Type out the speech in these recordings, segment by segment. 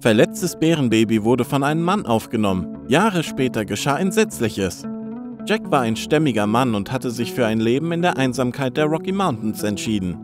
Verletztes Bärenbaby wurde von einem Mann aufgenommen. Jahre später geschah Entsetzliches. Jack war ein stämmiger Mann und hatte sich für ein Leben in der Einsamkeit der Rocky Mountains entschieden.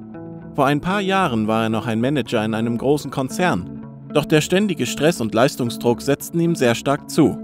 Vor ein paar Jahren war er noch ein Manager in einem großen Konzern. Doch der ständige Stress und Leistungsdruck setzten ihm sehr stark zu.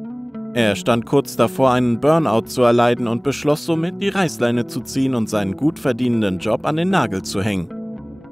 Er stand kurz davor, einen Burnout zu erleiden und beschloss somit, die Reißleine zu ziehen und seinen gut verdienenden Job an den Nagel zu hängen.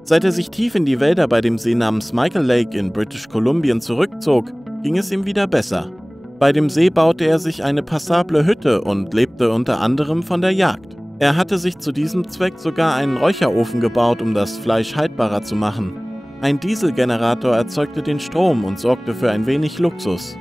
Seit er sich tief in die Wälder bei dem See namens Michael Lake in British Columbia zurückzog, ging es ihm wieder besser. Bei dem See baute er sich eine passable Hütte und lebte unter anderem von der Jagd. Er hatte sich zu diesem Zweck sogar einen Räucherofen gebaut, um das Fleisch haltbarer zu machen. Ein Dieselgenerator erzeugte den Strom und sorgte für ein wenig Luxus.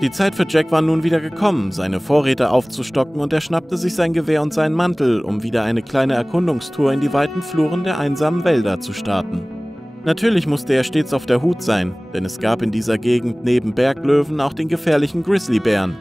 Die Zeit für Jack war nun wieder gekommen, seine Vorräte aufzustocken und er schnappte sich sein Gewehr und seinen Mantel, um wieder eine kleine Erkundungstour in die weiten Fluren der einsamen Wälder zu starten. Natürlich musste er stets auf der Hut sein, denn es gab in dieser Gegend neben Berglöwen auch den gefährlichen Grizzlybären.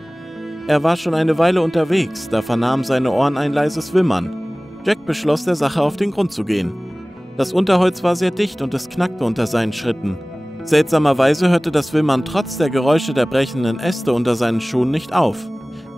Er war schon eine Weile unterwegs, da vernahmen seine Ohren ein leises Wimmern. Jack beschloss, der Sache auf den Grund zu gehen. Das Unterholz war sehr dicht und es knackte unter seinen Schritten. Seltsamerweise hörte das Wimmern trotz der Geräusche der brechenden Äste unter seinen Schuhen nicht auf.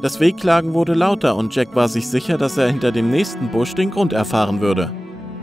Das Wehklagen wurde lauter und Jack war sich sicher, dass er hinter dem nächsten Busch den Grund erfahren würde.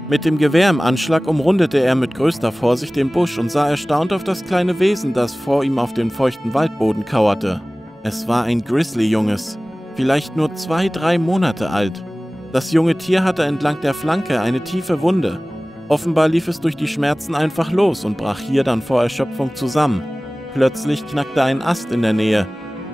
Mit dem Gewehr im Anschlag umrundete er mit größter Vorsicht den Busch und sah erstaunt auf das kleine Wesen, das vor ihm auf dem feuchten Waldboden kauerte. Es war ein Grizzly-Junges, vielleicht nur zwei, drei Monate alt. Das junge Tier hatte entlang der Flanke eine tiefe Wunde. Offenbar lief es durch die Schmerzen einfach los und brach hier dann vor Erschöpfung zusammen. Plötzlich knackte ein Ast in der Nähe.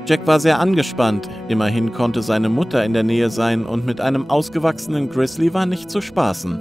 Jack war sehr angespannt, immerhin konnte seine Mutter in der Nähe sein und mit einem ausgewachsenen Grizzly war nicht zu spaßen.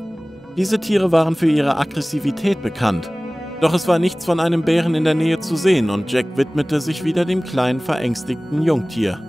Diese Tiere waren für ihre Aggressivität bekannt. Doch es war nichts von einem Bären in der Nähe zu sehen und Jack widmete sich wieder dem kleinen, verängstigten Jungtier.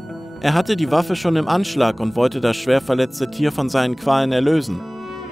Er hatte die Waffe schon im Anschlag und wollte das schwer verletzte Tier von seinen Qualen erlösen.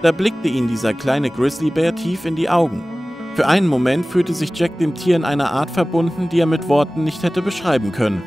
Da blickte ihn dieser kleine Grizzlybär tief in die Augen. Für einen Moment fühlte sich Jack dem Tier in einer Art verbunden, die er mit Worten nicht hätte beschreiben können.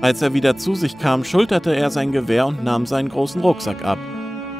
Als er wieder zu sich kam, schulterte er sein Gewehr und nahm seinen großen Rucksack ab.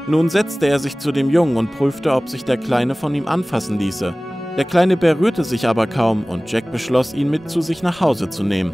Nun setzte er sich zu dem Jungen und prüfte, ob sich der Kleine von ihm anfassen ließe. Der kleine Bär rührte sich aber kaum und Jack beschloss, ihn mit zu sich nach Hause zu nehmen.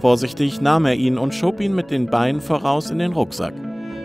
Vorsichtig nahm er ihn und schob ihn mit den Beinen voraus in den Rucksack.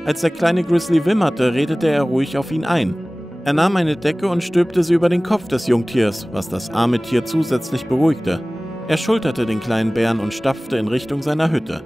Als der kleine Grizzly wimmerte, redete er ruhig auf ihn ein. Er nahm eine Decke und stülpte sie über den Kopf des Jungtiers, was das arme Tier zusätzlich beruhigte. Er schulterte den kleinen Bären und stapfte in Richtung seiner Hütte.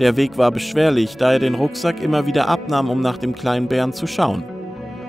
Der Weg war beschwerlich, da er den Rucksack immer wieder abnahm, um nach dem kleinen Bären zu schauen.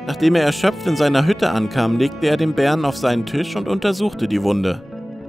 Nachdem er erschöpft in seiner Hütte ankam, legte er den Bären auf seinen Tisch und untersuchte die Wunde.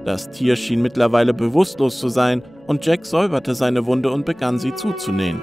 Das Tier schien mittlerweile bewusstlos zu sein und Jack säuberte seine Wunde und begann sie zuzunähen.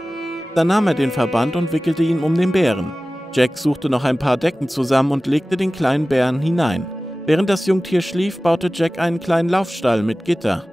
Dann nahm er den Verband und wickelte ihn um den Bären. Jack suchte noch ein paar Decken zusammen und legte den kleinen Bären hinein. Während das Jungtier schlief, baute Jack einen kleinen Laufstall mit Gitter.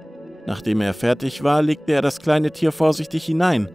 Nachdem er fertig war, legte er das kleine Tier vorsichtig hinein.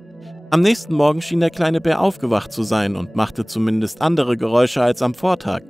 Am nächsten Morgen schien der kleine Bär aufgewacht zu sein und machte zumindest andere Geräusche als am Vortag.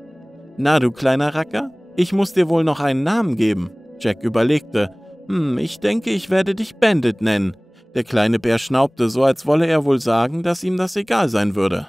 Na, du kleiner Racker, ich muss dir wohl noch einen Namen geben. Jack überlegte. Hm, ich denke, ich werde dich Bandit nennen. Der kleine Bär schnaubte so, als wolle er wohl sagen, dass ihm das egal sein würde.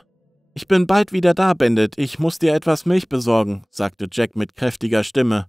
Ich bin bald wieder da, Bandit. Ich muss dir etwas Milch besorgen, sagte Jack mit kräftiger Stimme.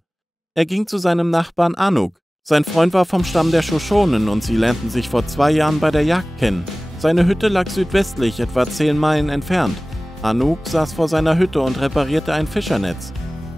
Er ging zu seinem Nachbarn Anuk. Sein Freund war vom Stamm der Shoshonen und sie lernten sich vor zwei Jahren bei der Jagd kennen. Seine Hütte lag südwestlich, etwa zehn Meilen entfernt. Anuk saß vor seiner Hütte und reparierte ein Fischernetz.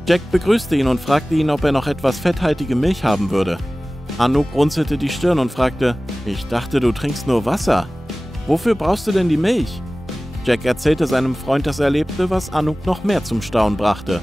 Jack begrüßte ihn und fragte ihn, ob er noch etwas fetthaltige Milch haben würde. Anuk runzelte die Stirn und fragte, ich dachte, du trinkst nur Wasser. Wofür brauchst du denn die Milch? Jack erzählte seinem Freund das Erlebte, was Anuk noch mehr zum Staunen brachte.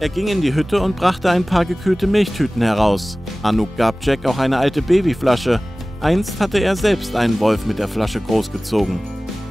Er ging in die Hütte und brachte ein paar gekühlte Milchtüten heraus. Anuk gab Jack auch eine alte Babyflasche. Einst hatte er selbst einen Wolf mit der Flasche großgezogen.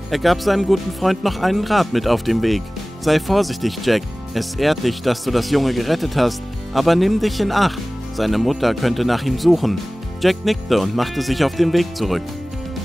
Er gab seinem guten Freund noch einen Rat mit auf dem Weg. Sei vorsichtig, Jack. Es ehrt dich, dass du das Junge gerettet hast, aber nimm dich in Acht. Seine Mutter könnte nach ihm suchen. Jack nickte und machte sich auf den Weg zurück.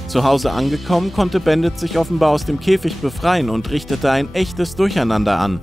Zu Hause angekommen, konnte Bandit sich offenbar aus dem Käfig befreien und richtete ein echtes Durcheinander an.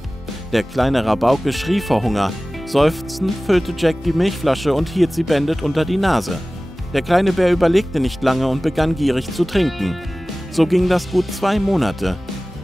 Der kleine Rabauke schrie vor Hunger. Seufzend füllte Jack die Milchflasche und hielt sie Bandit unter die Nase. Der kleine Bär überlegte nicht lange und begann gierig zu trinken. So ging das gut zwei Monate.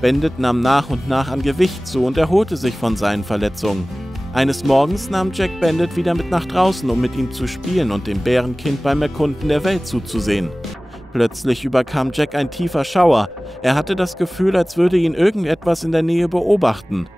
Bandit nahm nach und nach an Gewicht zu und erholte sich von seinen Verletzungen. Eines Morgens nahm Jack Bandit wieder mit nach draußen, um mit ihm zu spielen und dem Bärenkind beim Erkunden der Welt zuzusehen. Plötzlich überkam Jack ein tiefer Schauer. Er hatte das Gefühl, als würde ihn irgendetwas in der Nähe beobachten.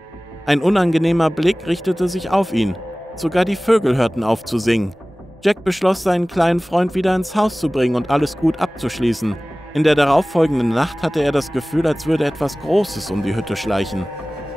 Ein unangenehmer Blick richtete sich auf ihn. Sogar die Vögel hörten auf zu singen. Jack beschloss, seinen kleinen Freund wieder ins Haus zu bringen und alles gut abzuschließen. In der darauffolgenden Nacht hatte er das Gefühl, als würde etwas Großes um die Hütte schleichen.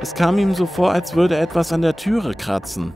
Es kam ihm so vor, als würde etwas an der Türe kratzen.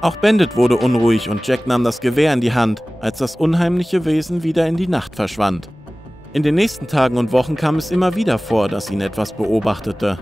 Auch Bandit wurde unruhig und Jack nahm das Gewehr in die Hand, als das unheimliche Wesen wieder in die Nacht verschwand. In den nächsten Tagen und Wochen kam es immer wieder vor, dass ihn etwas beobachtete.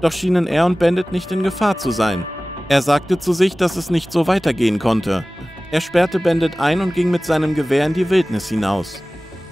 Doch schienen er und Bandit nicht in Gefahr zu sein. Er sagte zu sich, dass es nicht so weitergehen konnte. Er sperrte Bandit ein und ging mit seinem Gewehr in die Wildnis hinaus.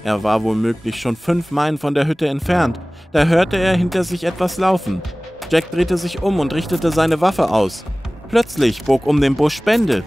Er war womöglich schon fünf Meilen von der Hütte entfernt, da hörte er hinter sich etwas laufen. Jack drehte sich um und richtete seine Waffe aus. Plötzlich bog um den Busch Bandit,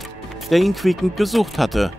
der ihn quiekend gesucht hatte.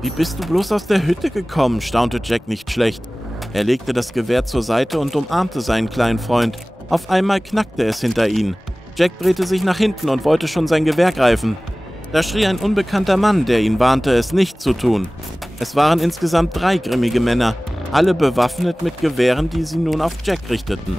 Wie bist du bloß aus der Hütte gekommen? staunte Jack nicht schlecht. Er legte das Gewehr zur Seite und umarmte seinen kleinen Freund. Auf einmal knackte es hinter ihnen. Jack drehte sich nach hinten und wollte schon sein Gewehr greifen. Da schrie ein unbekannter Mann, der ihn warnte, es nicht zu tun. Es waren insgesamt drei grimmige Männer, alle bewaffnet mit Gewehren, die sie nun auf Jack richteten.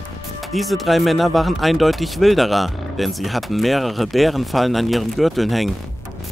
Diese drei Männer waren eindeutig Wilderer, denn sie hatten mehrere Bärenfallen an ihren Gürteln hängen.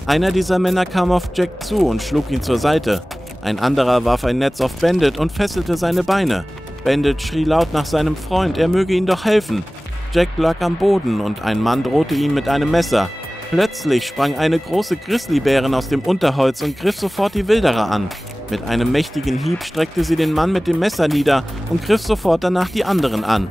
Einer dieser Männer kam auf Jack zu und schlug ihn zur Seite. Ein anderer warf ein Netz auf Bandit und fesselte seine Beine. Bandit schrie laut nach seinem Freund, er möge ihm doch helfen. Jack lag am Boden und ein Mann drohte ihm mit einem Messer. Plötzlich sprang eine große Grizzlybärin aus dem Unterholz und griff sofort die Wilderer an. Mit einem mächtigen Hieb streckte sie den Mann mit dem Messer nieder und griff sofort danach die anderen an.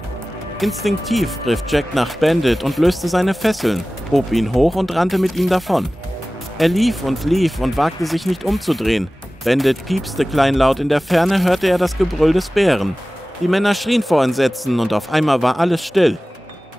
Instinktiv griff Jack nach Bandit und löste seine Fesseln, hob ihn hoch und rannte mit ihm davon. Er lief und lief und wagte sich nicht umzudrehen. Bandit piepste kleinlaut, in der Ferne hörte er das Gebrüll des Bären. Die Männer schrien vor Entsetzen und auf einmal war alles still.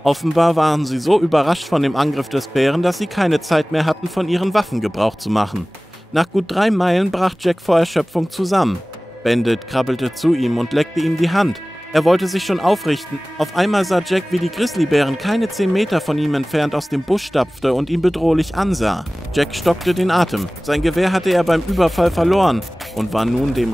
Offenbar waren sie so überrascht von dem Angriff des Bären, dass sie keine Zeit mehr hatten, von ihren Waffen Gebrauch zu machen. Nach gut drei Meilen brach Jack vor Erschöpfung zusammen. Bandit krabbelte zu ihm und leckte ihm die Hand. Er wollte sich schon aufrichten. Auf einmal sah Jack, wie die Grizzlybären keine zehn Meter von ihm entfernt aus dem Busch stapfte und ihn bedrohlich ansah. Jack stockte den Atem. Sein Gewehr hatte er beim Überfall verloren und war nun dem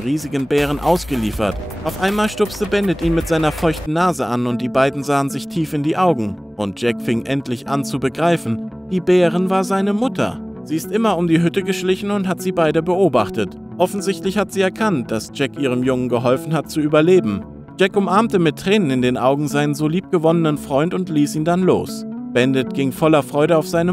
riesigen Bären ausgeliefert. Auf einmal stupste Bandit ihn mit seiner feuchten Nase an und die beiden sahen sich tief in die Augen. Und Jack fing endlich an zu begreifen, die Bären war seine Mutter. Sie ist immer um die Hütte geschlichen und hat sie beide beobachtet. Offensichtlich hat sie erkannt, dass Jack ihrem Jungen geholfen hat zu überleben. Jack umarmte mit Tränen in den Augen seinen so liebgewonnenen Freund und ließ ihn dann los. Bandit ging voller Freude auf seine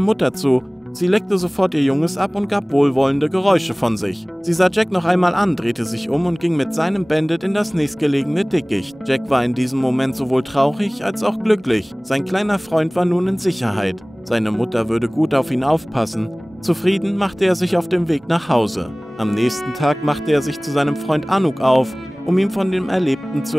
Mutter zu Sie leckte sofort ihr Junges ab und gab wohlwollende Geräusche von sich. Sie sah Jack noch einmal an, drehte sich um und ging mit seinem Bandit in das nächstgelegene Dickicht. Jack war in diesem Moment sowohl traurig als auch glücklich. Sein kleiner Freund war nun in Sicherheit. Seine Mutter würde gut auf ihn aufpassen. Zufrieden machte er sich auf dem Weg nach Hause. Am nächsten Tag machte er sich zu seinem Freund Anuk auf, um ihm von dem Erlebten zu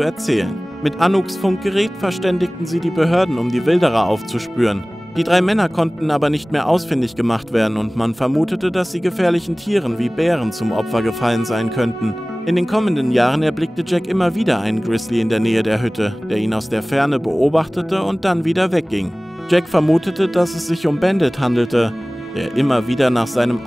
erzählen. Mit Anuks Funkgerät verständigten sie die Behörden, um die Wilderer aufzuspüren. Die drei Männer konnten aber nicht mehr ausfindig gemacht werden und man vermutete, dass sie gefährlichen Tieren wie Bären zum Opfer gefallen sein könnten. In den kommenden Jahren erblickte Jack immer wieder einen Grizzly in der Nähe der Hütte, der ihn aus der Ferne beobachtete und dann wieder wegging. Jack vermutete, dass es sich um Bandit handelte, der immer wieder nach seinem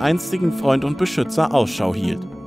einstigen Freund und Beschützer Ausschau hielt.